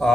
सभी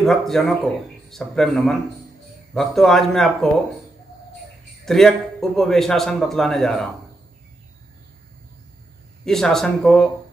भक्तजनों को सप्रेम नमन। भक्तों, आज मैं आपको त्रियक उपवेशासन बतलाने जा रहा हूँ। इस आसन को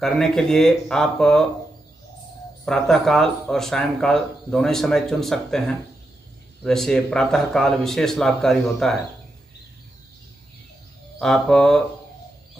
करने के लिए आप प्रातःकाल और सायंकाल दोनों ही समय चुन सकते हैं। वैसे प्रातःकाल विशेष लाभकारी होता है। आप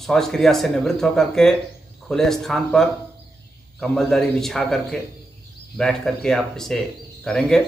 शौच क्रिया से निवृत्त होकर के खुले स्थान पर कम्बलदारी बिछा करके बैठ करके आप इसे करेंगे।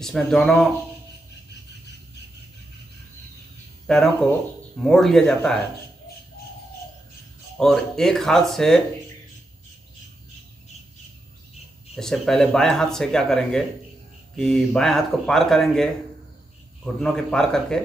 इसमें दोनों पैरों को मोड़ लिया जाता है। और एक हाथ से जैसे पहले बाएँ हाथ से क्या करेंगे कि बाएँ हाथ को पार करेंगे, घुटनों के पार करके,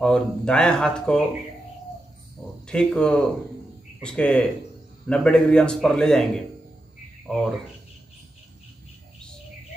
और दाएँ हाथ को ठीक उसके 90 डिग्री अंश पर ले जाएँगे और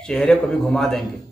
चेहरे को भी घुमा देंगे।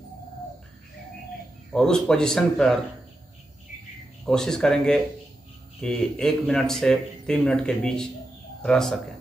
और उस पोजीशन पर कोशिश करेंगे कि एक मिनट से तीन मिनट के बीच रह सकें।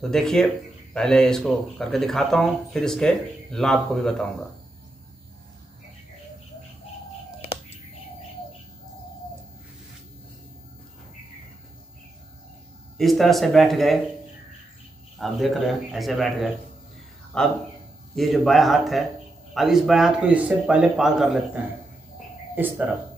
तो देखिए, पहले इसको करके दिखाता हूँ, फिर इसके लाभ को भी बताऊँगा। इस तरह से बैठ गए। आप देख रहे हैं, ऐसे बैठ गए। अब ये जो बाया हाथ है, अब इस बाया हाथ को इससे पहले पार कर लेते हैं, इस तरफ़।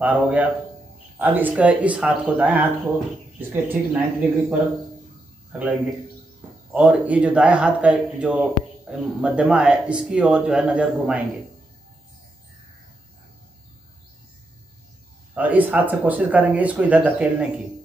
पार हो गया। अब इसका इस हाथ को, दाएँ हाथ को, इसके ठीक नाइन्थ डिग्री पर रख लेंगे। और ये जो दाएँ हाथ का जो मध्यमा है, इसकी ओर जो है नज़र घुमाएँगे। और इस हाथ से कोशिश करेंगे इसको इधर धकेलने की।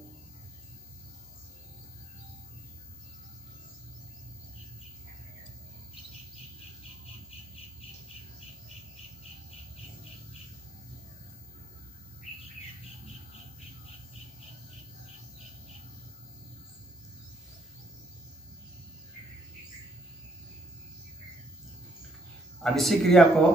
अब इसी क्रिया को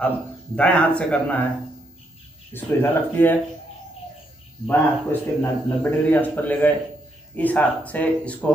अब दाएँ हाथ से करना है। इसको इधर रखती है बाएँ हाथ को इसके नब्बे डिग्री अंश पर ले गए। इस हाथ से इसको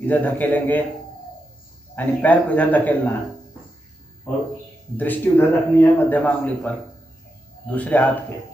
इधर धकेलेंगे। यानी पैर को इधर धकेलना है। और दृष्टि उधर रखनी है मध्यमा उंगली पर, दूसरे हाथ के।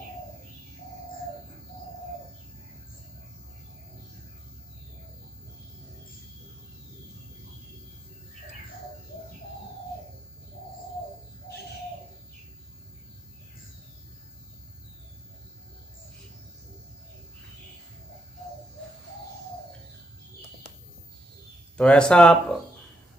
तो ऐसा आप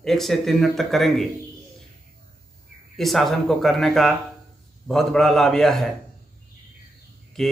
एक से तीन मिनट तक करेंगे। इस आसन को करने का बहुत बड़ा लाभ यह है कि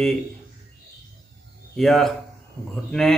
यह घुटने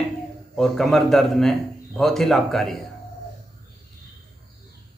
और कमर दर्द में बहुत ही लाभकारी है।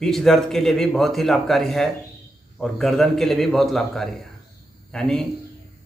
पीठ दर्द के लिए भी बहुत ही लाभकारी है और गर्दन के लिए भी बहुत लाभकारी है। यानी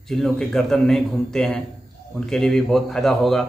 जिन लोगों के गर्दन नहीं घूमते हैं, उनके लिए भी बहुत फ़ायदा होगा।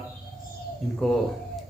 इनको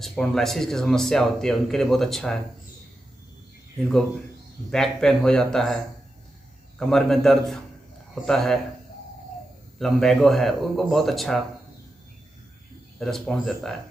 स्पॉन्डलाइसिस की समस्या होती है, उनके लिए बहुत अच्छा है। जिनको बैक पेन हो जाता है, कमर में दर्द होता है लम्बैगो है, उनको बहुत अच्छा रिस्पॉन्स देता है।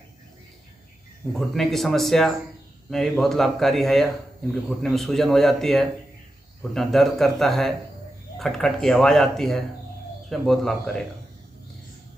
घुटने की समस्या में भी बहुत लाभकारी है यह। इनके घुटने में सूजन हो जाती है, घुटना दर्द करता है, खटखट की आवाज़ आती है, उसमें बहुत लाभ करेगा।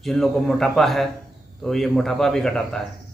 जिन लोगों को मोटापा है तो ये मोटापा भी घटाता है।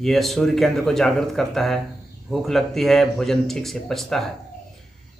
यह सूर्य केंद्र को जागृत करता है, भूख लगती है, भोजन ठीक से पचता है।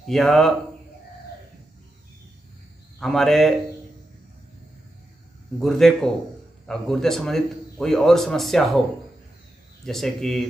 यह हमारे गुर्दे को गुर्दे संबंधित कोई और समस्या हो, जैसे कि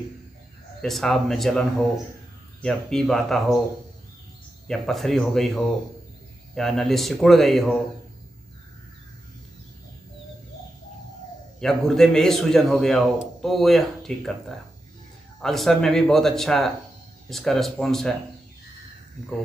पेशाब में जलन हो, या पीप आता हो, या पथरी हो गई हो, या नली सिकुड़ गई हो या गुर्दे में ही सूजन हो गया हो तो वो यह ठीक करता है। अल्सर में भी बहुत अच्छा इसका रिस्पॉन्स है। इनको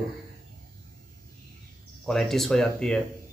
कोलाइटिस हो जाती है।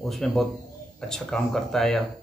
उसमें बहुत अच्छा काम करता है। यह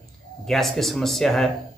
गैस की समस्या है।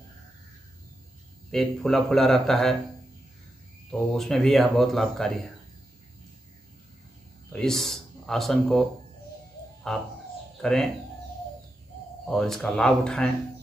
पेट फूला फूला रहता है। तो उसमें भी यह बहुत लाभकारी है। तो इस आसन को आप करें और इसका लाभ उठाएँ।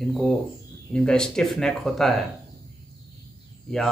इनको जिनका स्टिफ नेक होता है, या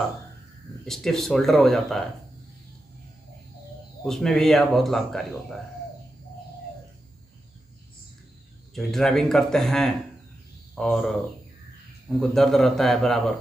स्टिफ शोल्डर हो जाता है, उसमें भी यह बहुत लाभकारी होता है। जो ड्राइविंग करते हैं और उनको दर्द रहता है बराबर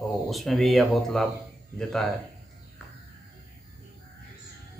तो उसमें भी यह बहुत लाभ देता है।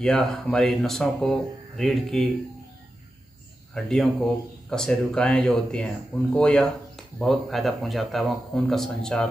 यह हमारी नसों को, रीढ़ की हड्डियों को कशेरुकाएँ जो होती हैं, उनको यह बहुत फ़ायदा पहुंचाता है। वहाँ खून का संचार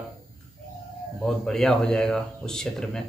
बहुत बढ़िया हो जाएगा उस क्षेत्र में।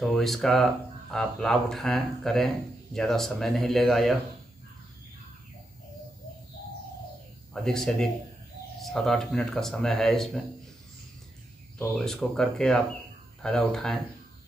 तो इसका आप लाभ उठाएँ, करें, ज़्यादा समय नहीं लेगा यह। अधिक से अधिक सात आठ मिनट का समय है इसमें। तो इसको करके आप फ़ायदा उठाएँ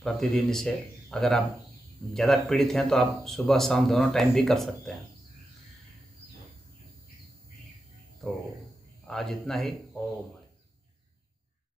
प्रतिदिन इसे। अगर आप ज़्यादा पीड़ित हैं तो आप सुबह शाम दोनों टाइम भी कर सकते हैं। तो आज इतना ही। ओम